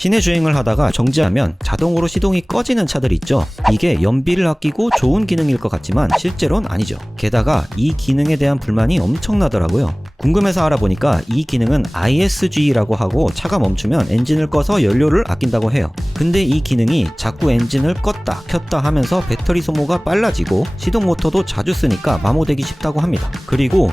시내 주행을 하다가 정지하면 자동으로 시동이 꺼지는 차들 있죠. 이게 연비를 아끼고 좋은 기능일 것 같지만 실제로는 아니죠. 게다가 이 기능에 대한 불만이 엄청나더라고요. 궁금해서 알아보니까 이 기능은 ISG라고 하고 차가 멈추면 엔진을 꺼서 연료를 아낀다고 해요. 근데 이 기능이 자꾸 엔진을 껐다 켰다 하면서 배터리 소모가 빨라지고 시동 모터도 자주 쓰니까 마모되기 쉽다고 합니다. 그리고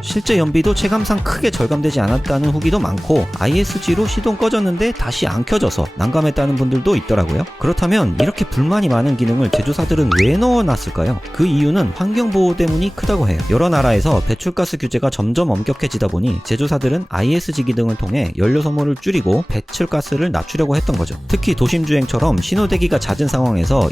실제 연비도 체감상 크게 절감되지 않았다는 후기도 많고 ISG로 시동 꺼졌는데 다시 안 켜져서 난감했다는 분들도 있더라고요. 그렇다면 이렇게 불만이 많은 기능을 제조사들은 왜 넣어놨을까요? 그 이유는 환경 보호 때문이 크다고 해요. 여러 나라에서 배출가스 규제가 점점 엄격해지다 보니 제조사들은 ISG 기능을 통해 연료 소모를 줄이고 배출가스를 낮추려고 했던 거죠. 특히 도심 주행처럼 신호대기가 잦은 상황에서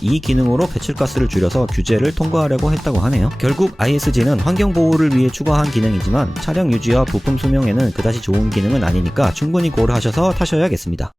이 기능으로 배출가스를 줄여서 규제를 통과하려고 했다고 하네요. 결국 ISG는 환경 보호를 위해 추가한 기능이지만 차량 유지와 부품 수명에는 그다지 좋은 기능은 아니니까 충분히 고려하셔서 타셔야겠습니다.